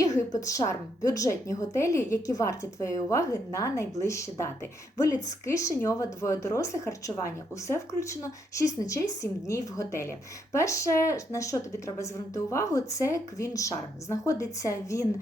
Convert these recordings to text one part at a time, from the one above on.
Єгипет, Шарм, бюджетні готелі, які варті твоєї уваги на найближчі дати. Виліт з Кишиньова, двоє дорослих, харчування. Усе включено 6 ночей, 7 днів в готелі. Перше, на що тобі треба звернути увагу, це Квін Шарм. Знаходиться він е,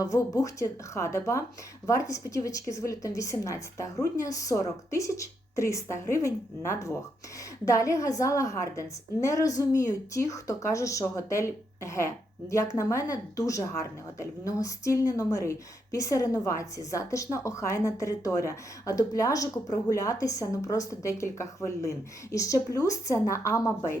в бухті Хадаба. Вартість путівочки з вилітом 18 грудня 40 тисяч 300 гривень на двох. Далі Газала Гарденс. Не розумію ті, хто каже, що готель Г. Як на мене, дуже гарний готель. В нього стільні номери, після реновації, затишна охайна територія. А до пляжику прогулятися ну просто декілька хвилин. І ще плюс це на Амабей.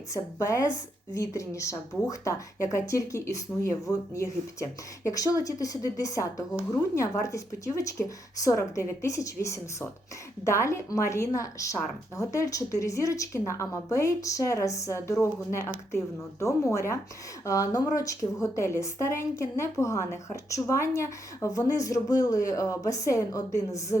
Це Це безвітряніша бухта, яка тільки існує в Єгипті. Якщо летіти сюди 10 грудня, вартість путівочки 49 тисяч 800. Далі Маріна Шарм. Готель 4 зірочки на Амабей через дорогу неактивну до моря. Е, Номерочки в готелі старенькі, непогане харчування. Вони зробили е, басейн один з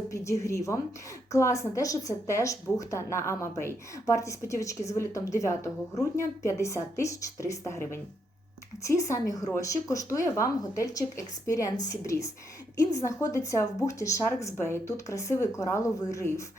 підігрівом. Класно те, що це теж бухта на Амабей. Вартість путівочки з вилітом 9 грудня 50 тисяч 300 гривень. Ці самі гроші коштує вам готельчик Experience Sea Breeze. Він знаходиться в бухті Sharks Bay. Тут красивий кораловий риф,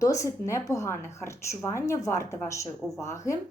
досить непогане харчування, варте вашої уваги.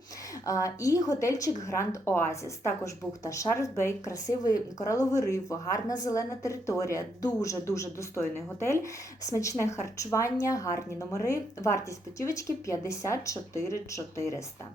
І готельчик Grand Oasis. Також бухта Sharks Bay, красивий кораловий риф, гарна зелена територія, дуже-дуже достойний готель, смачне харчування, гарні номери. Вартість путівочки 54 400.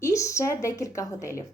І ще декілька готелів.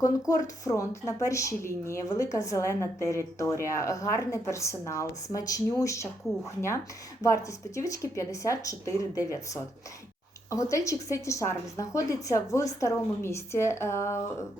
Конкорд Фронт на першій лінії, велика зелена територія, гарний персонал, смачнюща кухня. Вартість путівочки 54 900. Готельчик Сеті Шарм знаходиться в старому місті е,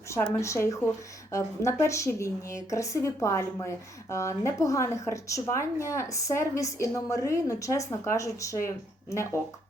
в Шарм-Шейху. Е, На першій лінії красиві пальми, е, непогане харчування, сервіс і номери, ну чесно кажучи, не ок.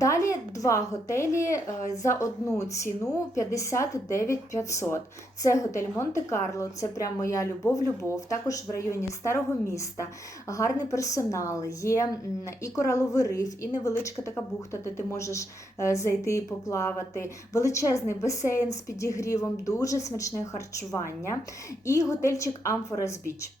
Далі два готелі е, за одну ціну 59 500. Це готель Монте-Карло, це прямо моя любов-любов. Також в районі старого міста. Гарний персонал, є і кораловий риф, і невеличка така бухта, де ти можеш е, зайти і поплавати. Величезний басейн з підігрівом, дуже смачне харчування. І готельчик Амфорес Біч.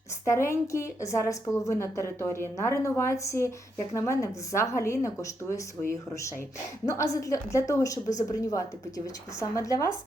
Старенький, зараз половина території на реновації. Як на мене, взагалі не коштує своїх грошей. Ну а для того, щоб забронювати путівочку саме для вас,